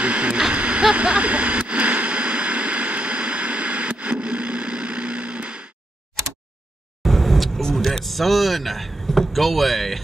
Ooh, that sun. Go away.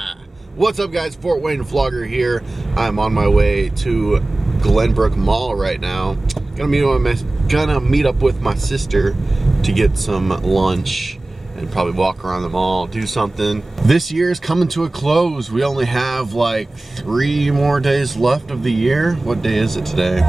What's up guys, Fort Wayne Vlogger here. I'm on my way to Glenbrook Mall right now. Gonna meet, my, gonna meet up with my sister to get some lunch and probably walk around the mall, do something. This year is coming to a close. We only have like three more days left of the year. What day is it today?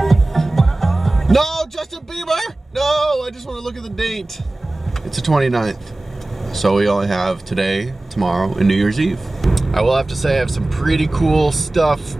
No, Justin Bieber! No, I just want to look at the date. It's the 29th. So we only have today, tomorrow, and New Year's Eve. I will have to say I have some pretty cool stuff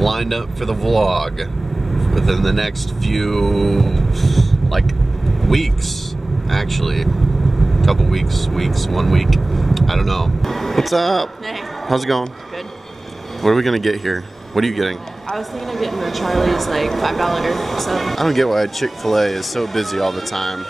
lined up for the vlog within the next few, like, weeks, actually. Couple weeks, weeks, one week. I don't know. What's up? Hey, How's it going? good. What are we gonna get here? What are you getting? I was thinking of getting the Charleys like five dollar sub. I don't get why Chick-fil-A is so busy all the time.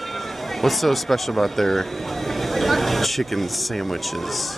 What's so special about their chicken sandwiches?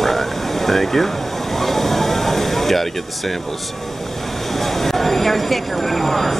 Right. Thank you. Gotta get the samples. They're thicker when you are.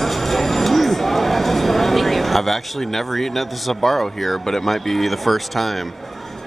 Thank you. I've actually never eaten at the Sbarro here, but it might be the first time.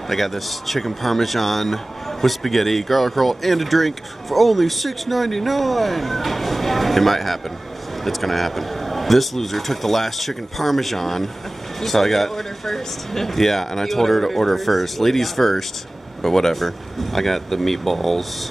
They got this chicken parmesan with spaghetti, garlic roll, and a drink for only $6.99. It might happen. It's gonna happen. This loser took the last chicken parmesan, You so I got to order first. Yeah, and I You told her to order first. first. Ladies first, but whatever. I got the meatballs.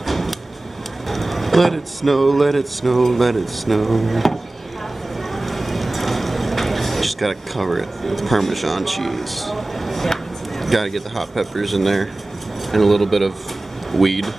Let it snow, let it snow, let it snow. Just gotta cover it with Parmesan cheese. Gotta get the hot peppers in there and a little bit of weed.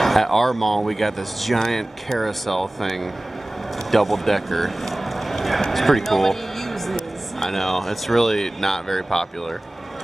At our mall, we got this giant carousel thing, double decker. It's pretty cool. I know, it's really not very popular.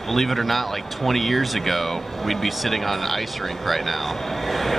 Believe it or not, like 20 years ago, we'd be sitting on an ice rink right now.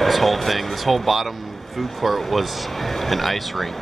This whole thing, this whole bottom food court was an ice rink.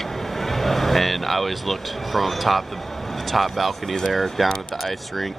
And I always looked from top the, the top balcony there down at the ice rink.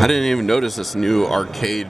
I didn't even notice this new arcade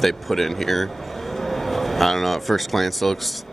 they put in here. I don't know, at first glance looks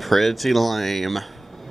pretty lame.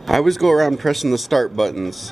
I always go around pressing the start buttons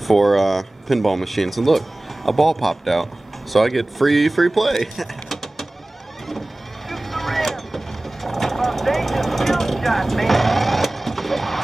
for uh, pinball machines. And look, a ball popped out. So I get free free play.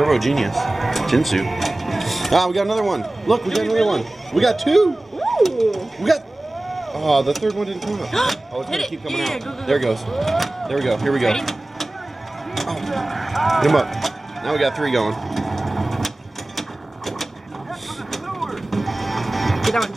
Turbo Genius. Jinsu. Ah, we got another one. Look, we got another one. We got two. Ooh. We got. Oh, the third one didn't come out. Oh, it's Hit gonna it. keep coming Yeah, out. yeah, go, go, there it goes. There we go. Here we go. Ready? Hit him up. Now we got three going. Get that one.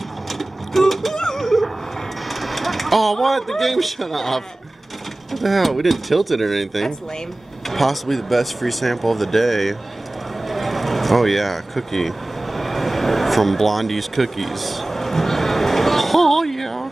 Oh, what? The game shut off. What the hell? We didn't tilt it or anything. That's lame. Possibly the best free sample of the day. Oh yeah, cookie. From Blondie's Cookies. Oh yeah.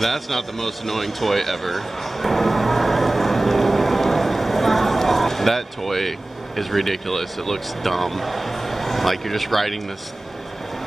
That's not the most annoying toy ever. That toy is ridiculous. It looks dumb. Like you're just riding this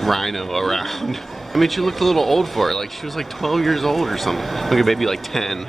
rhino around. I mean, she looked a little old for it. Like she was like 12 years old or something. Like maybe like 10.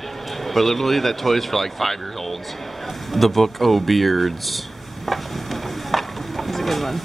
But literally that toy's for like five years olds. The book Oh Beards. That's a good one.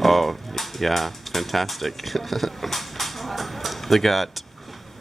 Oh, yeah, fantastic. they got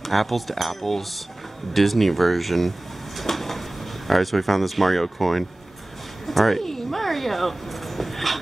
apples to apples Disney version. Alright, so we found this Mario coin. Alright, Hey, Mario.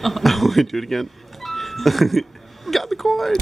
we do it again. Got the coin.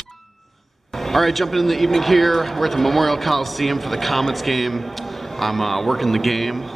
Alright, jumping in the evening here. We're at the Memorial Coliseum for the Komets game. I'm uh, working the game,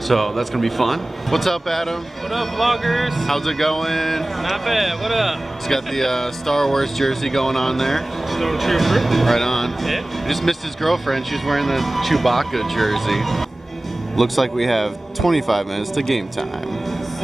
so that's gonna be fun. What's up, Adam? What up, vloggers? How's it going? Not bad. What up? He's got the uh, Star Wars jersey going on there. Stormtrooper. Right on. Yeah. We just missed his girlfriend. She's wearing the Chewbacca jersey. Looks like we have 25 minutes to game time.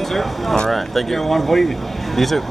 Sir. All right, thank you. one for you. You too.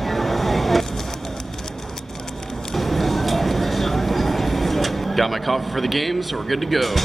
Got my coffee for the game, so we're good to go.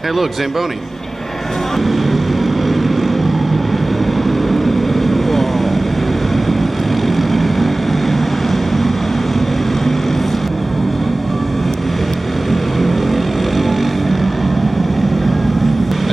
Hey look, Zamboni.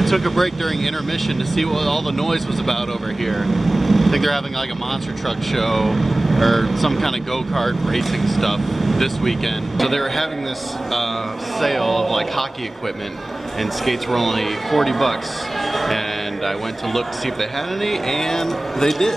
took a break during intermission to see what all the noise was about over here. I think they're having like a monster truck show or some kind of go-kart racing stuff this weekend. So they were having this uh, sale of like hockey equipment and skates were only 40 bucks. And I went to look to see if they had any and they did.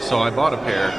So I bought a pair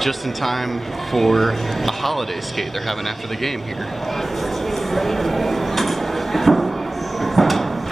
just in time for the holiday skate they're having after the game here.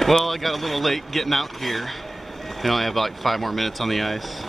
Well, I got a little late getting out here. I only have like five more minutes on the ice.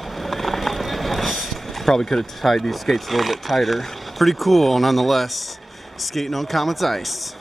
Probably could have tied these skates a little bit tighter. Pretty cool nonetheless, skating on Komet's ice.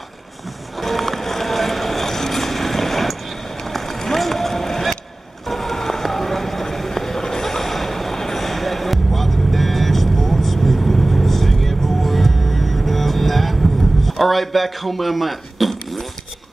All right, back home in my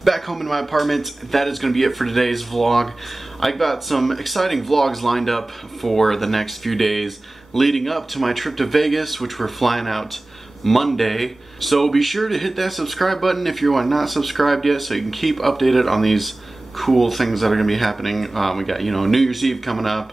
back home in my apartment. That is going to be it for today's vlog. I got some exciting vlogs lined up for the next few days leading up to my trip to Vegas, which we're flying out Monday. So be sure to hit that subscribe button if you are not subscribed yet so you can keep updated on these cool things that are going to be happening. Um, we got, you know, New Year's Eve coming up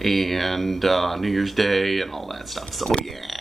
and uh, New Year's Day and all that stuff. So yeah.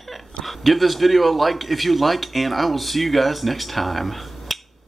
Give this video a like if you like and I will see you guys next time.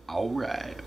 Alright.